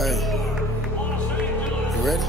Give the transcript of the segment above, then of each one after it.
Hey. You ready?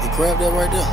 You grab that right there.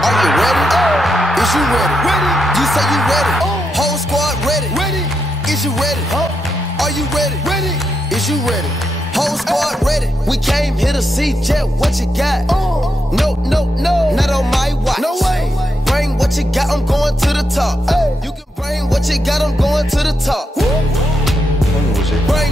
Are you ready? Oh. Is you ready? Ready. You say you ready. Oh. Whole squad ready. Ready. Is you ready? Are you ready? Ready. Is you ready? Whole squad ready. We came here to see Jet. What you got? Uh. No, no, no. Not on my watch. No way. Bring what you got. I'm going to the top. You can bring what you got. I'm going to the top. Bring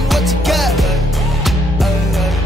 what you got.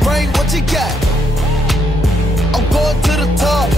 Bring what you got. I'm going to the top.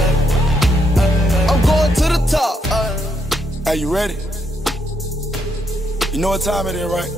I'm going to the top. Are you ready? You know what time it is, right?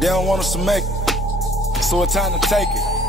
They don't want us to make it, so it's time to take it.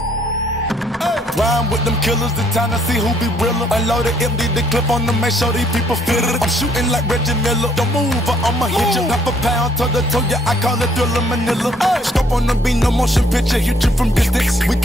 Rhyme with them killers, the time to see who be realer. Unload it, empty the clip on them, make sure these people feel it. I'm shooting like Reggie Miller. Don't move or I'ma hit you. Half a pound, toe to toe, yeah, I call it thriller Manila. Scope on the beat, no motion picture, hit you from distance. We